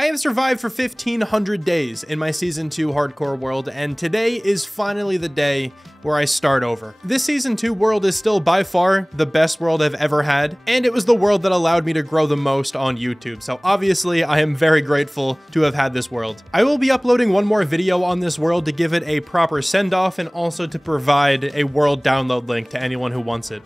I have survived for 1500 days in my season 2 hardcore world and today is finally the day where I start over. This season 2 world is still by far the best world I've ever had and it was the world that allowed me to grow the most on YouTube. So obviously I am very grateful to have had this world. I will be uploading one more video on this world to give it a proper send off and also to provide a world download link to anyone who wants it.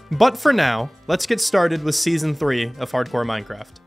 But for now, let's get started with season 3 of Hardcore Minecraft.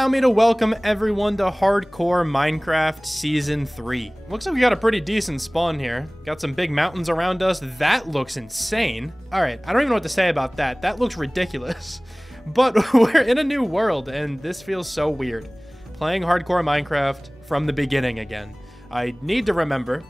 Allow me to welcome everyone to Hardcore Minecraft Season 3. Looks like we got a pretty decent spawn here. Got some big mountains around us. That looks insane. All right, I don't even know what to say about that. That looks ridiculous. But we're in a new world, and this feels so weird. Playing Hardcore Minecraft from the beginning again. I need to remember,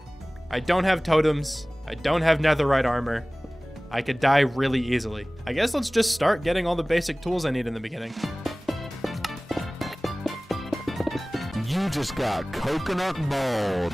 I don't have totems. I don't have netherite armor. I could die really easily. I guess let's just start getting all the basic tools I need in the beginning. You just got coconut mold.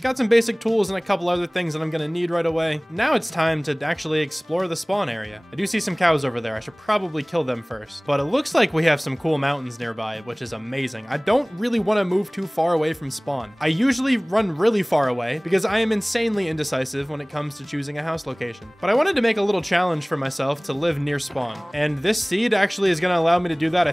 Got some basic tools and a couple other things that I'm gonna need right away. Now it's time to actually explore the spawn area. I do see some cows over there. I should probably kill them first. But it looks like we have some cool mountains nearby, which is amazing. I don't really want to move too far away from spawn. I usually run really far away because I am insanely indecisive when it comes to choosing a house location. But I wanted to make a little challenge for myself to live near spawn. And this seed actually is gonna allow me to do that, I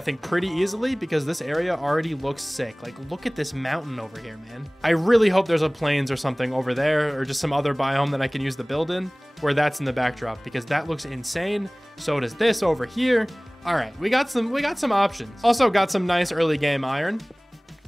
think, pretty easily because this area already looks sick. Like, look at this mountain over here, man. I really hope there's a plane plains or something over there or just some other biome that I can use the build in where that's in the backdrop because that looks insane. So does this over here. All right, we got some we got some options. Also got some nice early game iron.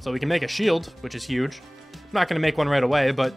So we can make a shield, which is huge. I'm not going to make one right away, but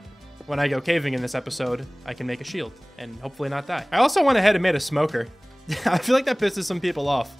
when I go caving in this episode, I can make a shield and hopefully not die. I also went ahead and made a smoker. I feel like that pisses some people off.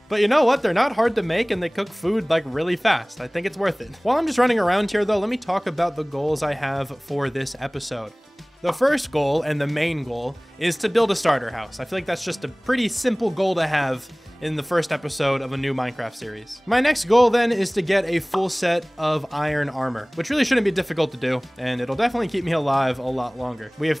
But you know what? They're not hard to make and they cook food like really fast. I think it's worth it. While I'm just running around here though, let me talk about the goals I have for this episode. The first goal and the main goal is to build a starter house. I feel like that's just a pretty simple goal to have in the first episode of a new Minecraft series. My next goal then is to get a full set of iron armor, which really shouldn't be difficult to do, and it'll definitely keep me alive a lot longer. We have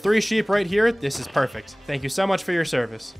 three sheep right here. This is perfect. Thank you so much for your service.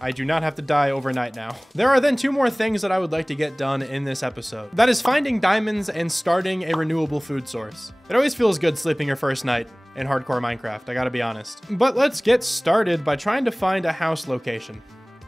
I do not have to die overnight now. There are then two more things that I would like to get done in this episode. That is finding diamonds and starting a renewable food source. It always feels good sleeping your first night in hardcore Minecraft, I gotta be honest. But let's get started by trying to find a house location.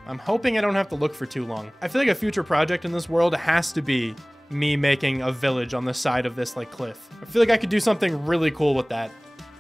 I'm hoping I don't have to look for too long. I feel like a future project in this world has to be me making a village on the side of this like cliff. I feel like I could do something really cool with that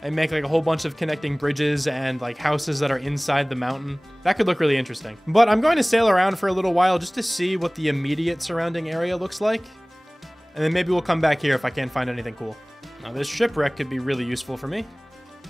and make like a whole bunch of connecting bridges and like houses that are inside the mountain. That could look really interesting. But I'm going to sail around for a little while just to see what the immediate surrounding area looks like. And then maybe we'll come back here if I can't find anything cool. Now this shipwreck could be really useful for me.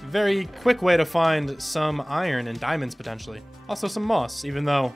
Very quick way to find some iron and diamonds potentially. Also some moss, even though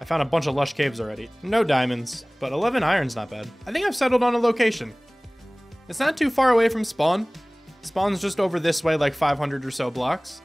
I found a bunch of lush caves already. No diamonds, but 11 iron's not bad. I think I've settled on a location. It's not too far away from spawn, Spawns just over this way, like 500 or so blocks,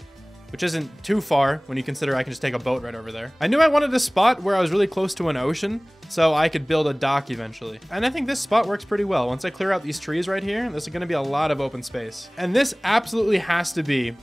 which isn't too far when you consider I can just take a boat right over there. I knew I wanted a spot where I was really close to an ocean, so I could build a dock eventually. And I think this spot works pretty well. Once I clear out these trees right here, there's gonna be a lot of open space. And this absolutely has to be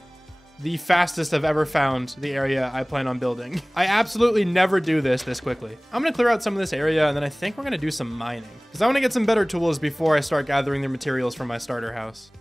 the fastest I've ever found the area I plan on building. I absolutely never do this this quickly. I'm gonna clear out some of this area and then I think we're gonna do some mining. Because I wanna get some better tools before I start gathering the materials for my starter house.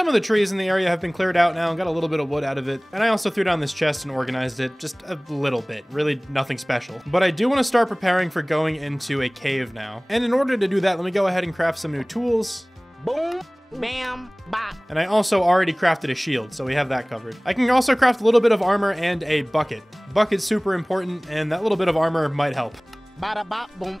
Some of the trees in the area have been cleared out now, got a little bit of wood out of it, and I also threw down this chest and organized it just a little bit, really nothing special. But I do want to start preparing for going into a cave now. And in order to do that, let me go ahead and craft some new tools. Boom. Bam, bop. And I also already crafted a shield, so we have that covered. I can also craft a little bit of armor and a bucket. Bucket's super important, and that little bit of armor might help. Bada bop, boom,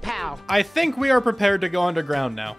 pow. I think we are prepared to go underground now.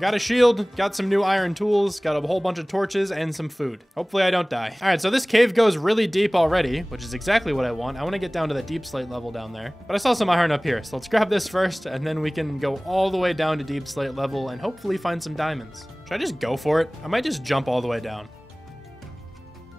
Got a shield, got some new iron tools, got a whole bunch of torches, and some food. Hopefully I don't die. All right, so this cave goes really deep already, which is exactly what I want. I want to get down to the deepslate level down there. But I saw some iron up here, so let's grab this first, and then we can go all the way down to deepslate level and hopefully find some diamonds. Should I just go for it? I might just jump all the way down.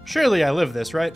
Surely I live this, right?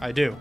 I do.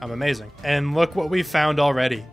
I'm amazing. And look what we found already.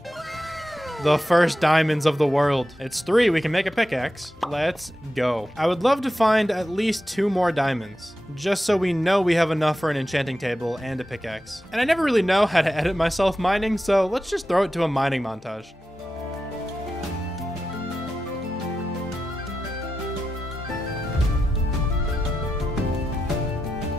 The first diamonds of the world. It's three, we can make a pickaxe. Let's go. I would love to find at least two more diamonds, just so we know we have enough for an enchanting table and a pickaxe. And I never really know how to edit myself mining, so let's just throw it to a mining montage.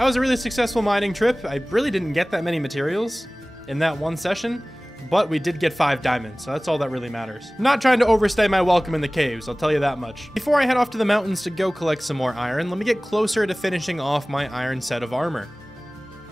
That was a really successful mining trip. I really didn't get that many materials in that one session, but we did get five diamonds, so that's all that really matters. not trying to overstay my welcome in the caves, I'll tell you that much. Before I head off to the mountains to go collect some more iron, let me get closer to finishing off my iron set of armor.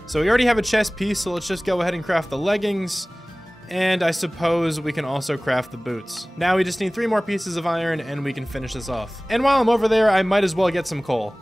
So we already have a chest piece, so let's just go ahead and craft the leggings, and I suppose we can also craft the boots. Now we just need three more pieces of iron and we can finish this off. And while I'm over there, I might as well get some coal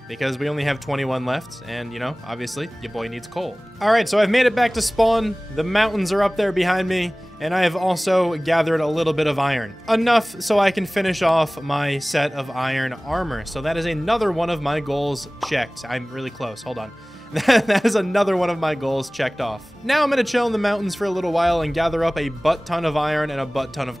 because we only have 21 left, and, you know, obviously, your boy needs coal. Alright, so I've made it back to spawn, the mountains are up there behind me, and I have also gathered a little bit of iron. Enough so I can finish off my set of iron armor. So that is another one of my goals checked. I'm really close, hold on. that is another one of my goals checked off. Now I'm gonna chill in the mountains for a little while and gather up a butt ton of iron and a butt ton of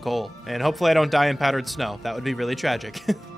coal. And hopefully I don't die in powdered snow. That would be really tragic.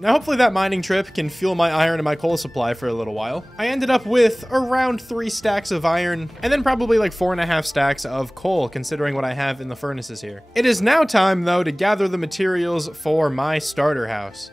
Now hopefully that mining trip can fuel my iron and my coal supply for a little while. I ended up with around three stacks of iron and then probably like four and a half stacks of coal considering what I have in the furnaces here. It is now time though to gather the materials for my starter house.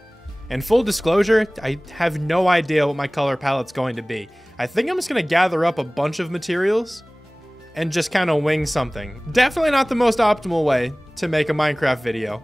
And full disclosure, I have no idea what my color palette's going to be. I think I'm just going to gather up a bunch of materials and just kind of wing something. Definitely not the most optimal way to make a Minecraft video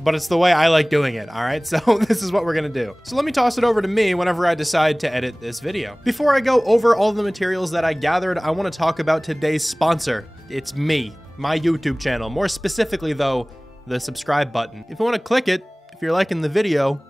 but it's the way I like doing it, all right? So this is what we're gonna do. So let me toss it over to me whenever I decide to edit this video. Before I go over all the materials that I gathered, I wanna talk about today's sponsor. It's me, my YouTube channel. More specifically though, the subscribe button. If you wanna click it, if you're liking the video,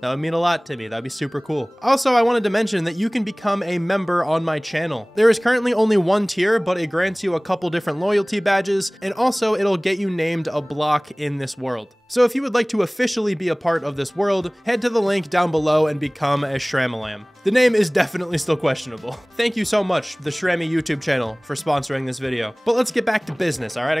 that would mean a lot to me. That'd be super cool. Also, I wanted to mention that you can become a member on my channel. There is currently only one tier, but it grants you a couple different loyalty badges, and also it'll get you named a block in this world. So if you would like to officially be a part of this world, head to the link down below and become a Shrammalam. The name is definitely still questionable. Thank you so much, the Shrammy YouTube channel, for sponsoring this video. But let's get back to business, alright? I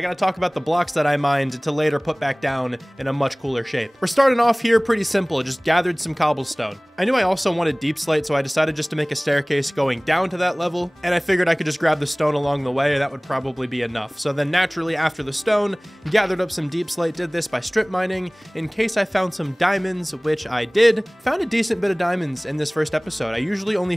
gotta talk about the blocks that I mined to later put back down in a much cooler shape. We're starting off here pretty simple, I just gathered some cobblestone. I knew I also wanted deepslate, so I decided just to make a staircase going down to that level, and I figured I could just grab the stone along the way, that would probably be enough. So then naturally after the stone, gathered up some deepslate, did this by strip mining, in case I found some diamonds, which I did. Found a decent bit of diamonds in this first episode. I usually only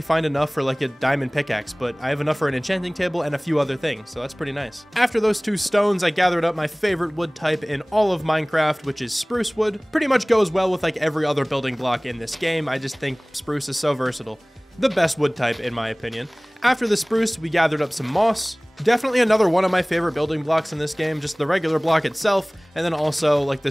find enough for like a diamond pickaxe, but I have enough for an enchanting table and a few other things, so that's pretty nice. After those two stones, I gathered up my favorite wood type in all of Minecraft, which is spruce wood. Pretty much goes well with like every other building block in this game. I just think spruce is so versatile. The best wood type, in my opinion. After the spruce, we gathered up some moss. Definitely another one of my favorite building blocks in this game, just the regular block itself, and then also like the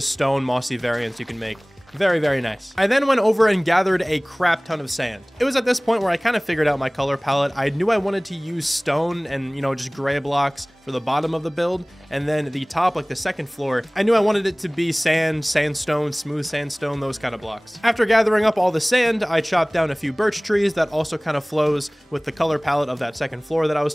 stone mossy variants you can make. Very, very nice. I then went over and gathered a crap ton of sand. It was at this point where I kind of figured out my color palette. I knew I wanted to use stone and, you know, just gray blocks for the bottom of the build. And then the top, like the second floor, I knew I wanted it to be sand, sandstone, smooth sandstone, those kind of blocks. After gathering up all the sand, I chopped down a few birch trees that also kind of flows with the color palette of that second floor that I was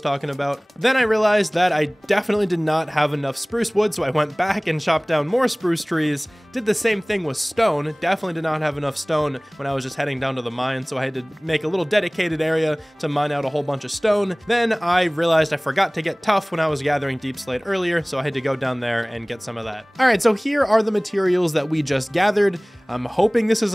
talking about. Then I realized that I definitely did not have enough spruce wood, so I went back and chopped down more spruce trees, did the same thing with stone, definitely did not have enough stone when I was just heading down to the mine, so I had to make a little dedicated area to mine out a whole bunch of stone. Then I realized I forgot to get tuff when I was gathering deepslate earlier, so I had to go down there and get some of that. All right, so here are the materials that we just gathered. I'm hoping this is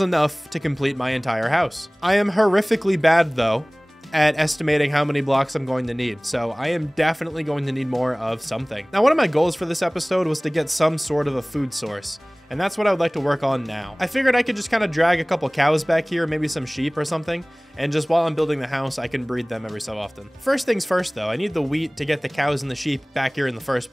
enough to complete my entire house. I am horrifically bad though at estimating how many blocks I'm going to need. So I am definitely going to need more of something. Now, one of my goals for this episode was to get some sort of a food source and that's what I would like to work on now. I figured I could just kind of drag a couple cows back here, maybe some sheep or something, and just while I'm building the house, I can breed them every so often. First things first though, I need the wheat to get the cows and the sheep back here in the first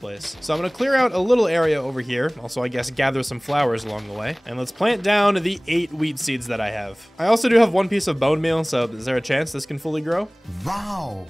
place. So I'm gonna clear out a little area over here, also I guess gather some flowers along the way, and let's plant down the eight wheat seeds that I have. I also do have one piece of bone meal, so is there a chance this can fully grow? Wow.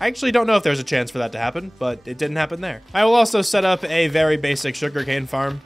I actually don't know if there's a chance for that to happen, but it didn't happen there. I will also set up a very basic sugarcane farm.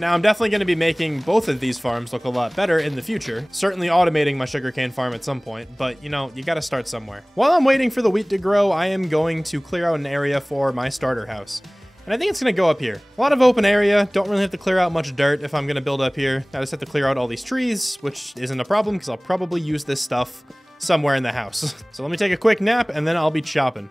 Now, I'm definitely going to be making both of these farms look a lot better in the future. Certainly automating my sugarcane farm at some point, but you know, you got to start somewhere. While I'm waiting for the wheat to grow, I am going to clear out an area for my starter house. And I think it's going to go up here. A lot of open area. Don't really have to clear out much dirt if I'm going to build up here. I just have to clear out all these trees, which isn't a problem because I'll probably use this stuff somewhere in the house. so let me take a quick nap and then I'll be chopping.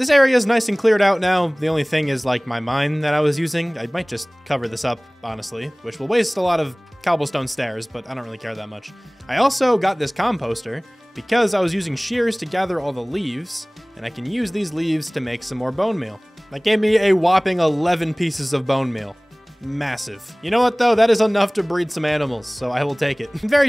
This area is nice and cleared out now. The only thing is like my mine that I was using. I might just cover this up, honestly, which will waste a lot of cobblestone stairs, but I don't really care that much. I also got this composter because I was using shears to gather all the leaves, and I can use these leaves to make some more bone meal. That gave me a whopping 11 pieces of bone meal. Massive. You know what though? That is enough to breed some animals, so I will take it. Very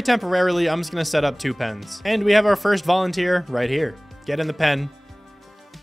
temporarily, I'm just gonna set up two pens. And we have our first volunteer right here. Get in the pen,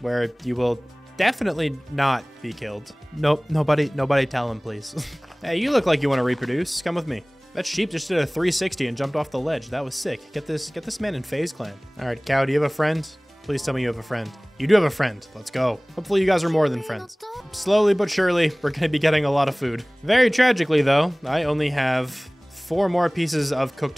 where you will definitely not be killed. Nope, nobody, nobody tell him, please. hey, you look like you want to reproduce. Come with me. That sheep just did a 360 and jumped off the ledge. That was sick. Get this, get this man in phase Clan. All right, Cow, do you have a friend? Please tell me you have a friend. You do have a friend. Let's go. Hopefully you guys are more than friends. Slowly but surely, we're going to be getting a lot of food. Very tragically, though, I only have four more pieces of cooked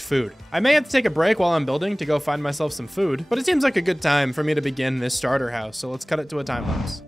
food. I may have to take a break while I'm building to go find myself some food, but it seems like a good time for me to begin this starter house, so let's cut it to a time lapse.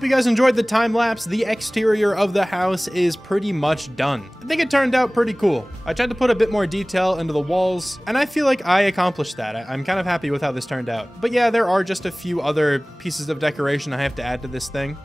Hope you guys enjoyed the time lapse. The exterior of the house is pretty much done. I think it turned out pretty cool. I tried to put a bit more detail into the walls, and I feel like I accomplished that. I'm kind of happy with how this turned out. But yeah, there are just a few other pieces of decoration I have to add to this thing.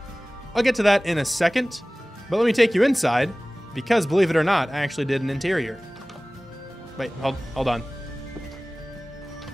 I'll get to that in a second, but let me take you inside, because believe it or not, I actually did an interior. Wait, hold, hold on.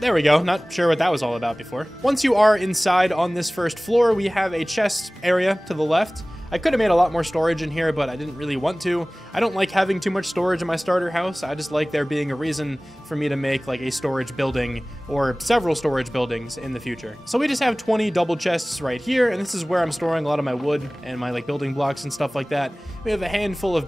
There we go. Not sure what that was all about before. Once you are inside on this first floor, we have a chest area to the left. I could have made a lot more storage in here, but I didn't really want to. I don't like having too much storage in my starter house. I just like there being a reason for me to make like a storage building or several storage buildings in the future. So we just have 20 double chests right here, and this is where I'm storing a lot of my wood and my like building blocks and stuff like that. We have a handful of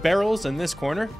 barrels in this corner.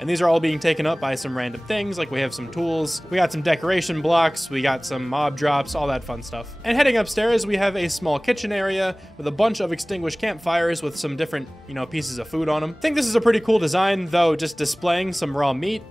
And these are all being taken up by some random things, like we have some tools, we got some decoration blocks, we got some mob drops, all that fun stuff. And heading upstairs, we have a small kitchen area with a bunch of extinguished campfires with some different, you know, pieces of food on them. I think this is a pretty cool design, though just displaying some raw meat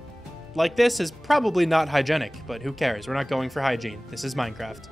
like this is probably not hygienic, but who cares? We're not going for hygiene. This is Minecraft.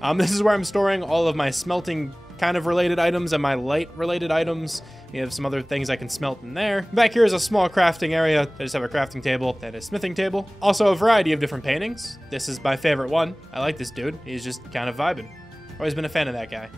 Um, this is where I'm storing all of my smelting kind of related items and my light related items. We have some other things I can smelt in there. Back here is a small crafting area. I just have a crafting table and a smithing table. Also a variety of different paintings. This is my favorite one. I like this dude. He's just kind of vibing. Always been a fan of that guy.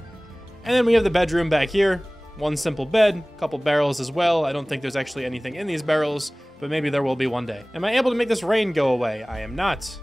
And then we have the bedroom back here. One simple bed, a couple barrels as well. I don't think there's actually anything in these barrels, but maybe there will be one day. Am I able to make this rain go away? I am not.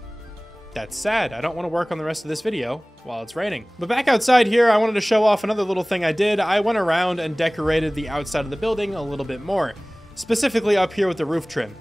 That's sad. I don't want to work on the rest of this video while it's raining. But back outside here, I wanted to show off another little thing I did. I went around and decorated the outside of the building a little bit more, specifically up here with the roof trim.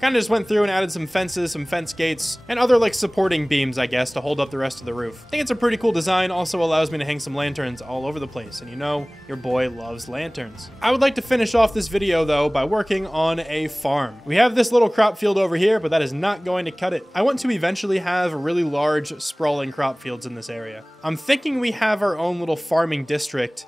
Kind of just went through and added some fences, some fence gates, and other like supporting beams, I guess, to hold up the rest of the roof. I think it's a pretty cool design, also allows me to hang some lanterns all over the place, and you know, your boy loves lanterns. I would like to finish off this video though by working on a farm. We have this little crop field over here, but that is not going to cut it. I want to eventually have really large, sprawling crop fields in this area. I'm thinking we have our own little farming district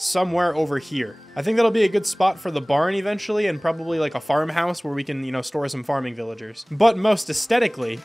somewhere over here. I think that'll be a good spot for the barn eventually and probably like a farmhouse where we can, you know, store some farming villagers. But most aesthetically,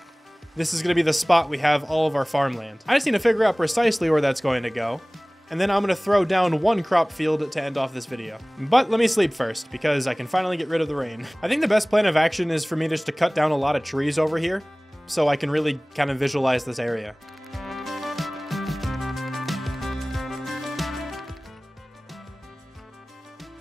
this is going to be the spot we have all of our farmland. I just need to figure out precisely where that's going to go. And then I'm going to throw down one crop field to end off this video. But let me sleep first, because I can finally get rid of the rain. I think the best plan of action is for me just to cut down a lot of trees over here, so I can really kind of visualize this area.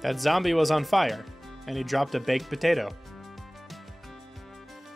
That zombie was on fire, and he dropped a baked potato.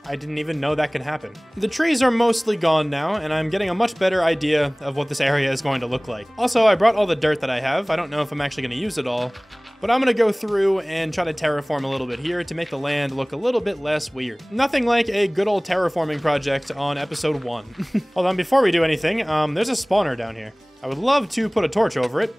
I didn't even know that could happen. The trees are mostly gone now, and I'm getting a much better idea of what this area is going to look like. Also, I brought all the dirt that I have. I don't know if I'm actually going to use it all, but I'm going to go through and try to terraform a little bit here to make the land look a little bit less weird. Nothing like a good old terraforming project on episode 1. Hold on, before we do anything, um, there's a spawner down here. I would love to put a torch over it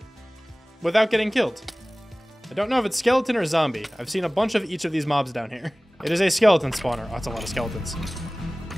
without getting killed. I don't know if it's skeleton or zombie. I've seen a bunch of each of these mobs down here. It is a skeleton spawner. Oh, that's a lot of skeletons.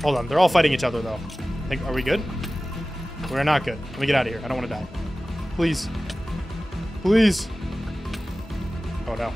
Hold on, they're all fighting each other though. Think, are we good? We're not good. Let me get out of here. I don't want to die. Please. Please. Oh no.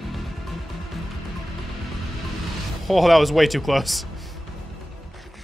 Oh, that was way too close.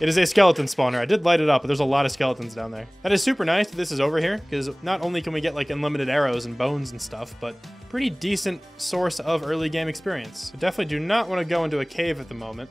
It is a skeleton spawner. I did light it up, but there's a lot of skeletons down there. That is super nice that this is over here, because not only can we get like unlimited arrows and bones and stuff, but pretty decent source of early game experience. I definitely do not want to go into a cave at the moment.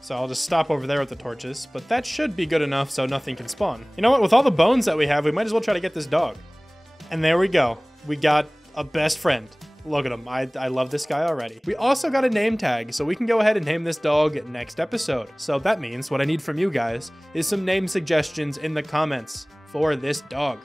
So I'll just stop over there with the torches, but that should be good enough so nothing can spawn. You know what, with all the bones that we have, we might as well try to get this dog. And there we go. We got a best friend. Look at him. I, I love this guy already. We also got a name tag, so we can go ahead and name this dog next episode. So that means what I need from you guys is some name suggestions in the comments for this dog.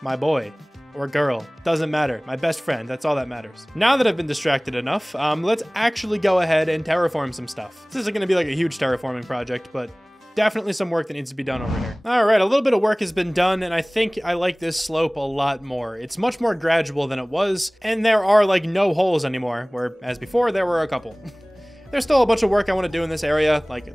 My boy or girl, doesn't matter. My best friend, that's all that matters. Now that I've been distracted enough, um, let's actually go ahead and terraform some stuff. This isn't gonna be like a huge terraforming project, but definitely some work that needs to be done over here. All right, a little bit of work has been done, and I think I like this slope a lot more. It's much more gradual than it was, and there are like no holes anymore, where as before, there were a couple. There's still a bunch of work I want to do in this area. Like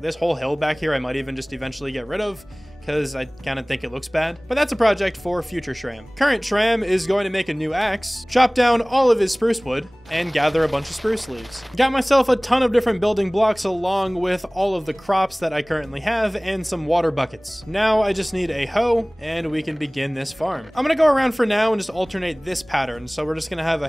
this whole hill back here, I might even just eventually get rid of because I kind of think it looks bad. But that's a project for future Shram. Current Shram is going to make a new axe, chop down all of his spruce wood, and gather a bunch of spruce leaves. Got myself a ton of different building blocks along with all of the crops that I currently have and some water buckets. Now I just need a hoe and we can begin this farm. I'm gonna go around for now and just alternate this pattern. So we're just gonna have a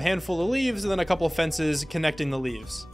handful of leaves and then a couple fences connecting the leaves.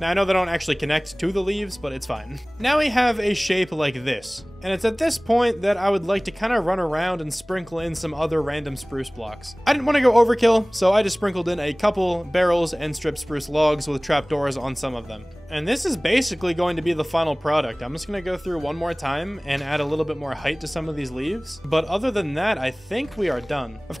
Now, I know they don't actually connect to the leaves, but it's fine. Now we have a shape like this. And it's at this point that I would like to kind of run around and sprinkle in some other random spruce blocks. I didn't want to go overkill, so I just sprinkled in a couple barrels and stripped spruce logs with trapdoors on some of them. And this is basically going to be the final product. I'm just going to go through one more time and add a little bit more height to some of these leaves. But other than that, I think we are done. Of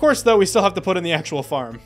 course, though, we still have to put in the actual farm.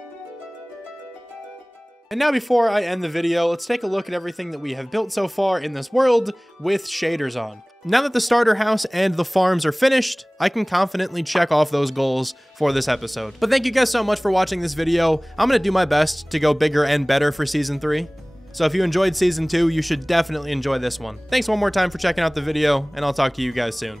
And now before I end the video, let's take a look at everything that we have built so far in this world with shaders on. Now that the starter house and the farms are finished, I can confidently check off those goals for this episode. But thank you guys so much for watching this video. I'm gonna do my best to go bigger and better for season three. So if you enjoyed season two, you should definitely enjoy this one. Thanks one more time for checking out the video, and I'll talk to you guys soon.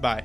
Bye.